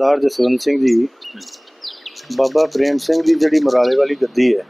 ਸਰਦਾਰ ਜਸਵੰਤ ਸਿੰਘ ਜੀ ਬਾਬਾ ਪ੍ਰੇਮ ਸਿੰਘ ਦੀ ਜਿਹੜੀ ਮੁਰਾਲੇ ਵਾਲੀ ਗੱਦੀ ਹੈ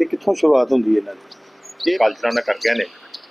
ਇਹ ਕਿੱਥੋਂ ਸ਼ੁਰੂਆਤ ਹੁੰਦੀ ਹੈ ਇਹਨਾਂ ਦੀ? ਇਹ ਕਾਲਚਰਾਂ ਨਾਲ ਕਰ ਗਏ ਨੇ।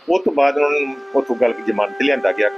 ਉਹ ਤੋਂ ਬਾਅਦ ਉਹਨਾਂ ਨੂੰ ਉਥੋਂ ਗੱਲ ਜ਼ਮਾਨਤ ਤੇ ਲਿਆਂਦਾ ਗਿਆ।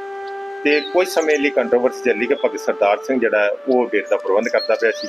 ਤੇ ਕੁਝ ਸਮੇਂ ਲਈ ਕੰਟਰੋਵਰਸੀ ਚੱਲੀ ਕਿ ਭਗਤ ਸਰਦਾਰ ਸਿੰਘ ਜਿਹੜਾ ਉਹ ਵੇਰ ਦਾ ਪ੍ਰਬੰਧ ਕਰਦਾ ਪਿਆ ਸੀ।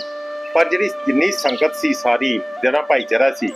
ਪਰ ਜਿਹੜੀ ਜਿੰਨੀ ਸੰਗਤ ਸੀ ਸਾਰੀ ਜਿਹੜਾ ਭਾਈਚਾਰਾ ਸੀ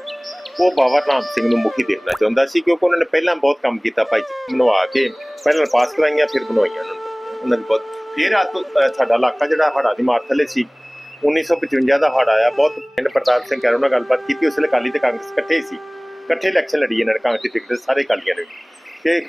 ਉਹ ਬਾਬਾ ਰਾਮ ਸਿੰਘ ਨੂੰ ਮੁਖੀ ਦੇਖਣਾ ਚਾਹੁੰਦਾ ਸੀ ਕਿਉਂਕਿ ਉਹਨਾਂ ਨੇ ਪਹਿਲਾਂ ਬਹੁਤ ਕੰਮ ਕੀਤਾ ਭਾਈਚਾਰਾ ਬਣਵਾ ਕੇ ਪਹਿਲਾਂ ਪਾਸ ਕਰਾਈਆਂ ਫਿਰ ਬਣਵਾਈਆਂ ਉਹਨਾਂ ਨੇ। ਉਹਨਾਂ ਦੀ ਬਹੁਤ ਇਹ ਰਾਤ ਤੋਂ ਸਾਡਾ ਇਲਾਕਾ ਜਿਹੜਾ ਹੜਾ ਦੀ ਮਾਰ ਥੱਲੇ ਸੀ 1955 ਦਾ ਹੜ ਆਇਆ, ਬਹੁਤ ਪਿੰਡ ਪ੍ਰਤਾਪ ਸਿੰਘ ਕੈਰੋਂ ਨਾਲ ਗੱਲਬਾਤ ਕੀਤੀ, ਉਸ ਵੇਲੇ ਅਕਾਲੀ ਤੇ ਕਾਂਗਰਸ ਇਕੱਠੇ ਸੀ। ਇਕੱਠੇ ਇਲੈਕਸ਼ਨ ਲੜੀ ਇਹਨਾਂ ਨੇ, ਕਾਂਗਰਸ ਦੀ ਟਿਕਟ ਸਾਰੇ ਅਕਾਲੀਆਂ ਨੇ। ਤੇ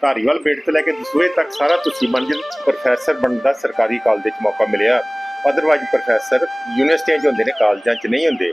ਧਾਰੀਵਾਲ ਬੇਟ ਤੋਂ ਲੈ ਕੇ ਦਸੂਏ ਤੱਕ ਸਾਰਾ ਤੁਸੀਂ ਮੰਜ਼ਿਲ ਪ੍ਰੋਫੈਸਰ ਬਣਦਾ ਸਰਕਾਰੀ ਕਾਲਜ ਵਿੱਚ ਮੌਕਾ ਮਿਲਿਆ। ਅਦਰਵਾਈਜ਼ ਪ੍ਰੋਫੈਸਰ ਯੂਨੀਵਰਸਿਟੀਆਂ 'ਚ ਹੁੰਦੇ ਨੇ ਕਾਲਜਾਂ 'ਚ ਨਹੀਂ ਹੁੰਦੇ।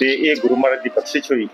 ਤੇ ਇਹ ਗੁਰੂ ਮਹਾਰਾਜ ਦੀ ਬਖਸ਼ਿਸ਼ ਹੋਈ।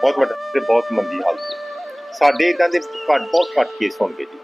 ਬਹੁਤ ਵੱਡਾ ਤੇ ਬਹੁਤ ਮੰਦੀ ਹਾਲਤ। ਸਾਡੇ ਇਦਾਂ ਦੇ ਘੱਟ ਬਹੁਤ ਘੱਟ ਕੇਸ ਹੋਣਗੇ ਜੀ।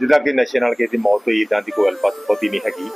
ਜਿੱਦਾਂ ਕਿ ਨਸ਼ੇ ਨਾਲ ਕਿਸੇ ਦੀ ਮੌਤ ਹੋਈ ਇਦਾਂ ਦੀ ਕੋਈ ਗੱਲਬਾਤ ਬਹੁਤੀ ਨਹੀਂ ਹੈਗੀ।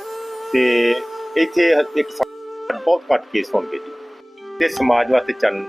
ਤੇ ਇੱਥੇ ਇੱਕ ਬਹੁਤ ਘੱਟ ਕੇਸ ਹੋਣਗੇ ਜੀ। ਤੇ ਸਮਾਜ ਵਾਸਤੇ ਚੰਨ